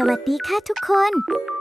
สวัสดีค่ะทุกคน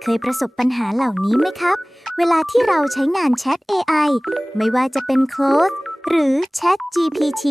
เคยประสบปัญหาเหล่านี้ไหมครับ เวลาที่เราใช้งานแชท AI ไม่ว่าจะเป็น Close หรือ Chat GPT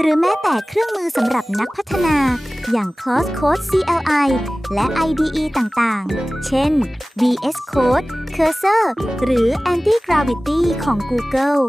หรือแม้แต่เครื่องมือสำหรับนักพัฒนา อย่าง Close Code CLI และ IDE ต่างๆ เช่น VS Code Cursor หรือ Anti Gravity ของ Google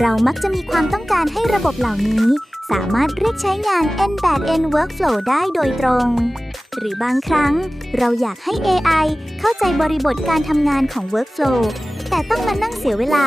เรามักจะมีความต้องการให้ระบบเหล่านี้ สามารถเรียกใช้งาน N8N Workflow ได้โดยตรง หรือบางครั้งเราอยากให้ AI เข้าใจบริบทการทำงานของ Workflow แต่ต้องมานั่งเสียเวลา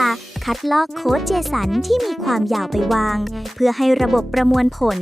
คัดลอกโค้ด JSON ที่มีความยาวไปวาง เพื่อให้ระบบประมวลผล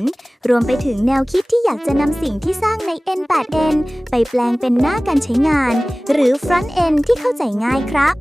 รวมไปถึงแนวคิดที่อยากจะนำสิ่งที่สร้างใน N8N ไปแปลงเป็นหน้าการใช้งาน หรือ Front End ที่เข้าใจง่ายครับ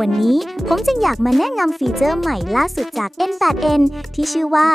วันนี้ผมจึงอยากมาแนะนำฟีเจอร์ใหม่ล่าสุดจาก N8N ที่ชื่อว่า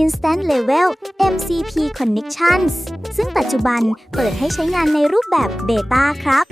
Instant Level MCP Connections ซึ่งปัจจุบันเปิดให้ใช้งานในรูปแบบเบต้าครับ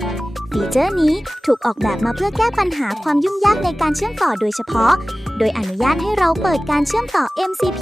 ฟีเจอร์นี้ถูกออกแบบมาเพื่อแก้ปัญหาความยุ่งยากในการเชื่อมต่อโดยเฉพาะ โดยอนุญาตให้เราเปิดการเชื่อมต่อ MCP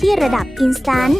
ที่ระดับ Instant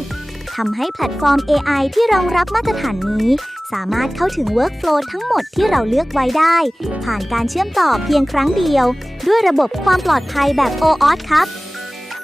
ทำให้แพลตฟอร์ม AI ที่รองรับมาตรฐานนี้ สามารถเข้าถึง Workflow ทั้งหมดที่เราเลือกไว้ได้ ผ่านการเชื่อมต่อเพียงครั้งเดียว ด้วยระบบความปลอดภัยแบบ OAuth ครับ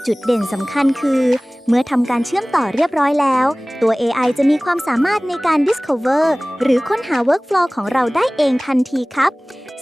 จุดเด่นสำคัญคือ เมื่อทำการเชื่อมต่อเรียบร้อยแล้ว ตัว AI จะมีความสามารถในการ discover หรือค้นหา workflow ของเราได้เองทันทีครับ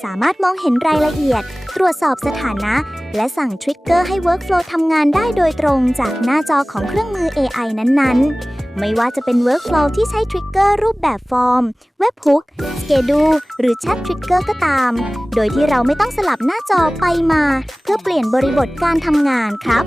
สามารถมองเห็นรายละเอียด ตรวจสอบสถานะ และสั่งทริกเกอร์ให้ workflow ทำงานได้โดยตรงจากหน้าจอของเครื่องมือ AI นั้นๆไม่ว่าจะเป็น workflow ที่ใช้ทริกเกอร์รูปแบบฟอร์ม webhook schedule หรือ chat trigger ก็ตาม โดยที่เราไม่ต้องสลับหน้าจอไปมา เพื่อเปลี่ยนบริบทการทำงานครับ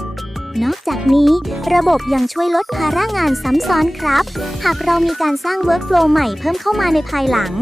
นอกจากนี้ ระบบยังช่วยลดภาระงานซ้ำซ้อนครับ หากเรามีการสร้าง workflow ใหม่เพิ่มเข้ามาในภายหลัง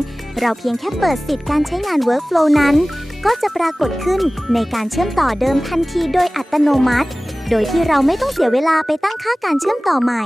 เราเพียงแค่เปิดสิทธิ์การใช้งาน workflow นั้น ก็จะปรากฏขึ้นในการเชื่อมต่อเดิมทันทีโดยอัตโนมัติ โดยที่เราไม่ต้องเสียเวลาไปตั้งค่าการเชื่อมต่อใหม่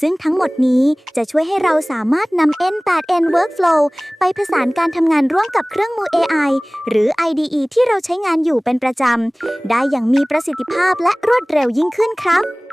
ซึ่งทั้งหมดนี้จะช่วยให้เราสามารถนำ N8N Workflow ไปผสานการทำงานร่วมกับเครื่องมือ AI หรือ IDE ที่เราใช้งานอยู่เป็นประจำ ได้อย่างมีประสิทธิภาพและรวดเร็วยิ่งขึ้นครับ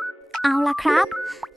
เอาละครับ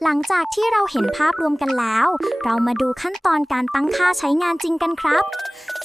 หลังจากที่เราเห็นภาพรวมกันแล้ว เรามาดูขั้นตอนการตั้งค่าใช้งานจริงกันครับ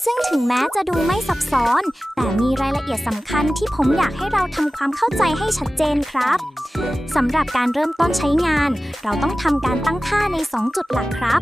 ซึ่งถึงแม้จะดูไม่ซับซ้อน แต่มีรายละเอียดสำคัญที่ผมอยากให้เราทำความเข้าใจให้ชัดเจนครับสำหรับการเริ่มต้นใช้งาน เราต้องทำการตั้งค่าใน 2 จุดหลักครับ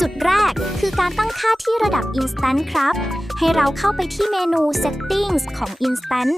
จุดแรกคือการตั้งค่าที่ระดับ Instant ครับ ให้เราเข้าไปที่เมนู Settings ของ Instant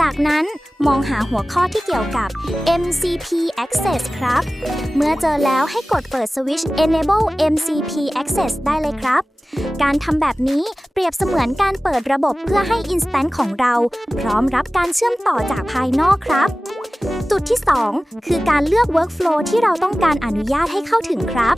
จากนั้นมองหาหัวข้อที่เกี่ยวกับ MCP Access ครับ เมื่อเจอแล้วให้กดเปิดสวิตช์ Enable MCP Access ได้เลยครับ การทำแบบนี้เปรียบเสมือนการเปิดระบบเพื่อให้ Instant ของเรา พร้อมรับการเชื่อมต่อจากภายนอกครับ จุดที่ 2 คือการเลือก Workflow ที่เราต้องการอนุญาตให้เข้าถึงครับ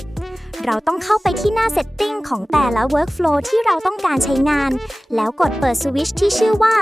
เราต้องเข้าไปที่หน้า Setting ของแต่ละ Workflow ที่เราต้องการใช้งาน แล้วกดเปิดสวิตช์ที่ชื่อว่า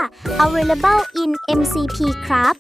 Available in MCP ครับ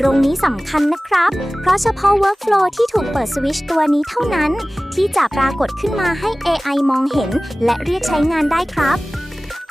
ตรงนี้สำคัญนะครับ เพราะเฉพาะ Workflow ที่ถูกเปิดสวิตช์ตัวนี้เท่านั้น ที่จะปรากฏขึ้นมาให้ AI มองเห็น และเรียกใช้งานได้ครับ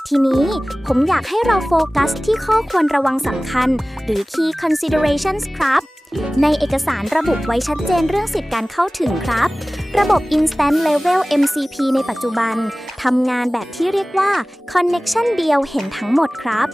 ทีนี้ผมอยากให้เราโฟกัสที่ข้อควรระวังสำคัญ หรือ Key Considerations ครับ ในเอกสารระบุไว้ชัดเจนเรื่องสิทธิการเข้าถึงครับ ระบบ Instant Level MCP ในปัจจุบันทำงานแบบที่เรียกว่า Connection เดียวเห็นทั้งหมดครับ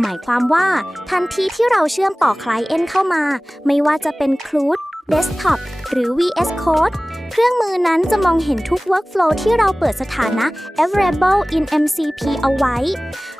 หมายความว่าทันทีที่เราเชื่อมต่อ Client เข้ามา ไม่ว่าจะเป็น CRUD Desktop หรือ VS Code เครื่องมือนั้นจะมองเห็นทุก Workflow ที่เราเปิดสถานะ Available in MCP เอาไว้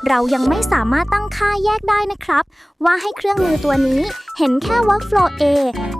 เรายังไม่สามารถตั้งค่าแยกได้นะครับ ว่าให้เครื่องมือตัวนี้เห็นแค่ Workflow A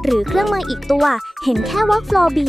หรือเครื่องมืออีกตัว เห็นแค่ Workflow B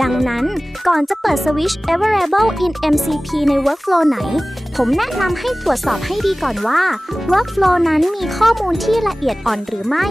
ดังนั้นก่อนจะเปิดสวิตช์ e v a r a b l e in MCP ใน Workflow ไหน ผมแนะนำให้ตรวจสอบให้ดีก่อนว่า Workflow นั้นมีข้อมูลที่ละเอียดอ่อนหรือไม่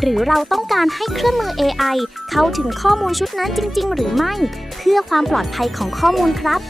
หรือเราต้องการให้เครื่องมือ AI เข้าถึงข้อมูลชุดนั้นจริง ๆ หรือไม่ เพื่อความปลอดภัยของข้อมูลครับ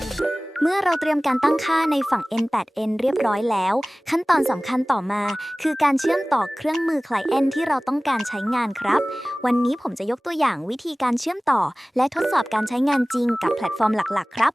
เมื่อเราเตรียมการตั้งค่าในฝั่ง N8N เรียบร้อยแล้ว ขั้นตอนสำคัญต่อมา คือการเชื่อมต่อเครื่องมือ Client ที่เราต้องการใช้งานครับ วันนี้ผมจะยกตัวอย่างวิธีการเชื่อมต่อ และทดสอบการใช้งานจริงกับแพลตฟอร์มหลักๆ ครับ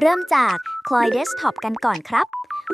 เริ่มจาก Cloy Desktop กันก่อนครับ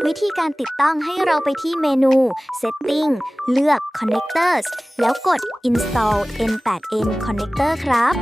วิธีการติดตั้งให้เราไปที่เมนู Setting เลือก Connectors แล้วกด Install N8N Connector ครับ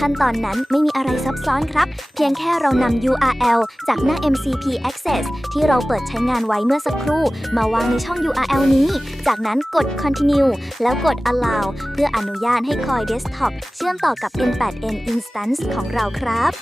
ขั้นตอนนั้นไม่มีอะไรซับซ้อนครับ เพียงแค่เรานำ URL จากหน้า MCP Access ที่เราเปิดใช้งานไว้เมื่อสักครู่ มาวางในช่อง URL นี้ จากนั้นกด Continue แล้วกด Allow เพื่ออนุญาตให้คอย Desktop เชื่อมต่อกับ N8N Instance ของเราครับ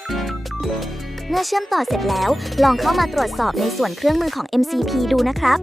เมื่อเชื่อมต่อเสร็จแล้ว ลองเข้ามาตรวจสอบในส่วนเครื่องมือของ MCP ดูนะครับ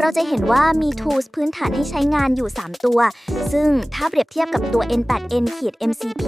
เราจะเห็นว่ามี tools พื้นฐานให้ใช้งานอยู่ 3 ตัว ซึ่งถ้าเปรียบเทียบกับตัว N8N ขีด MCP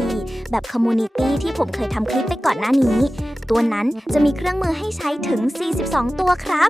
แบบ Community ที่ผมเคยทำคลิปไปก่อนหน้านี้ ตัวนั้นจะมีเครื่องมือให้ใช้ถึง 42 ตัวครับ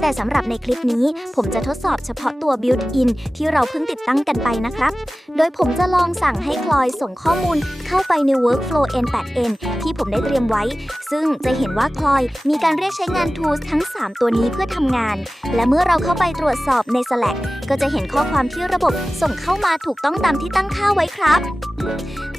แต่สำหรับในคลิปนี้ผมจะทดสอบเฉพาะตัว built-in ที่เราเพิ่งติดตั้งกันไปนะครับ โดยผมจะลองสั่งให้คลอยส่งข้อมูลเข้าไปใน workflow N8N ที่ผมได้เตรียมไว้ ซึ่งจะเห็นว่าคลอยมีการเรียกใช้งาน tools ทั้ง 3 ตัวนี้เพื่อทำงาน และเมื่อเราเข้าไปตรวจสอบใน Slack ก็จะเห็นข้อความที่ระบบส่งเข้ามาถูกต้องตามที่ตั้งค่าไว้ครับ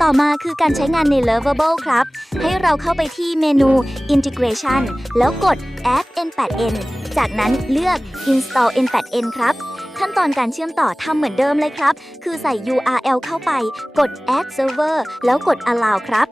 ต่อมาคือการใช้งานใน Lovable ครับ ให้เราเข้าไปที่เมนู Integration แล้วกด Add N8N จากนั้นเลือก Install N8N ครับขั้นตอนการเชื่อมต่อทำเหมือนเดิมเลยครับ คือใส่ URL เข้าไป กด Add Server แล้วกด Allow ครับ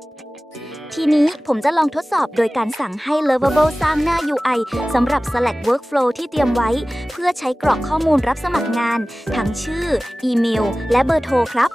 ทีนี้ผมจะลองทดสอบโดยการสั่งให้ Lovable สร้างหน้า UI สำหรับ Slack Workflow ที่เตรียมไว้ เพื่อใช้กรอกข้อมูลรับสมัครงาน ทั้งชื่อ อีเมล และเบอร์โทรครับ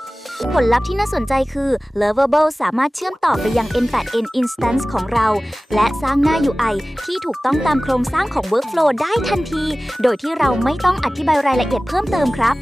ผลลัพธ์ที่น่าสนใจคือ Lovable สามารถเชื่อมต่อไปยัง N8N Instance ของเรา และสร้างหน้า UI ที่ถูกต้องตามโครงสร้างของ Workflow ได้ทันที โดยที่เราไม่ต้องอธิบายรายละเอียดเพิ่มเติมครับ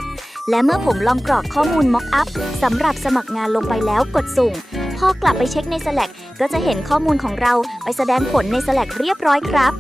และเมื่อผมลองกรอกข้อมูล Mockup สำหรับสมัครงานลงไปแล้วกดส่ง พอกลับไปเช็คใน Slack ก็จะเห็นข้อมูลของเราไปแสดงผลใน Slack เรียบร้อยครับ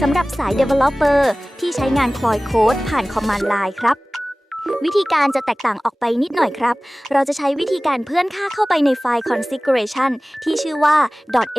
สำหรับสาย Developer ที่ใช้งานคลอยโค้ดผ่าน Command Line ครับ วิธีการจะแตกต่างออกไปนิดหน่อยครับ เราจะใช้วิธีการเพื่อนค่าเข้าไปในไฟล์ configuration ที่ชื่อว่า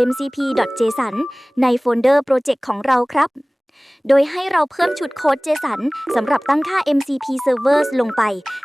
.mcp.json ในโฟลเดอร์โปรเจกต์ของเราครับ โดยให้เราเพิ่มชุดโค้ด JSON สำหรับตั้งค่า MCP servers ลงไป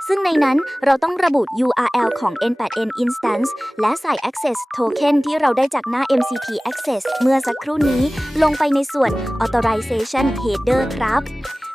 ซึ่งในนั้นเราต้องระบุ URL ของ N8N instance และใส่ access token ที่เราได้จากหน้า MCP access เมื่อสักครู่นี้ ลงไปในส่วน authorization header ครับ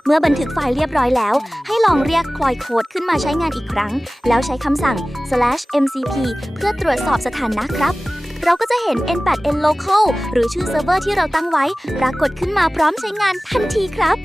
เมื่อบันทึกไฟล์เรียบร้อยแล้ว ให้ลองเรียกคลอยโค้ดขึ้นมาใช้งานอีกครั้ง แล้วใช้คำสั่ง slash mcp เพื่อตรวจสอบสถานะครับ เราก็จะเห็น n8n local หรือชื่อเซิร์ฟเวอร์ที่เราตั้งไว้ ปรากฏขึ้นมาพร้อมใช้งานทันทีครับ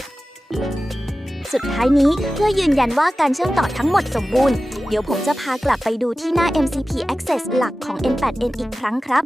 สุดท้ายนี้ เพื่อยืนยันว่าการเชื่อมต่อทั้งหมดสมบูรณ์ เดี๋ยวผมจะพากลับไปดูที่หน้า MCP Access หลักของ N8N อีกครั้งครับ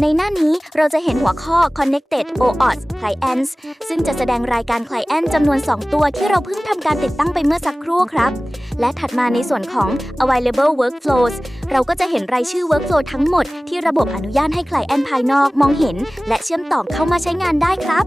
ในหน้านี้เราจะเห็นหัวข้อ Connected OAuth Clients ซึ่งจะแสดงรายการ Client จำนวน 2 ตัวที่เราเพิ่งทำการติดตั้งไปเมื่อสักครู่ครับ และถัดมาในส่วนของ Available Workflows เราก็จะเห็นรายชื่อ Workflow ทั้งหมดที่ระบบอนุญาตให้ Client ภายนอกมองเห็น และเชื่อมต่อเข้ามาใช้งานได้ครับ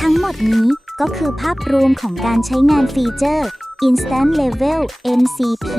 ทั้งหมดนี้ ก็คือภาพรวมของการใช้งานฟีเจอร์ Instant Level MCP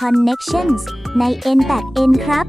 Connections ใน N8N ครับ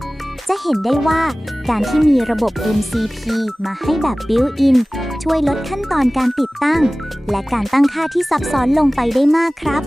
จะเห็นได้ว่าการที่มีระบบ MCP มาให้แบบ built-in ช่วยลดขั้นตอนการติดตั้ง และการตั้งค่าที่ซับซ้อนลงไปได้มากครับ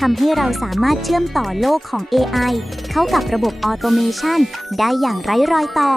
ทำให้เราสามารถเชื่อมต่อโลกของ AI เข้ากับระบบ Automation ได้อย่างไร้รอยต่อ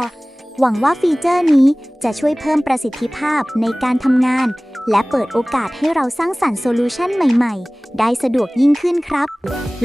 หวังว่าฟีเจอร์นี้จะช่วยเพิ่มประสิทธิภาพในการทำงาน และเปิดโอกาสให้เราสร้างสรรค์โซลูชันใหม่ๆ ได้สะดวกยิ่งขึ้นครับ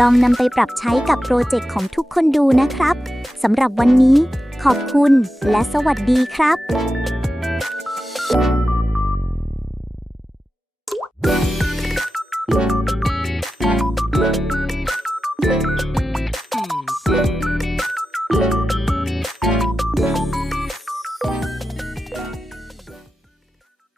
ลองนำไปปรับใช้กับโปรเจกต์ของทุกคนดูนะครับสำหรับวันนี้ ขอบคุณและสวัสดีครับ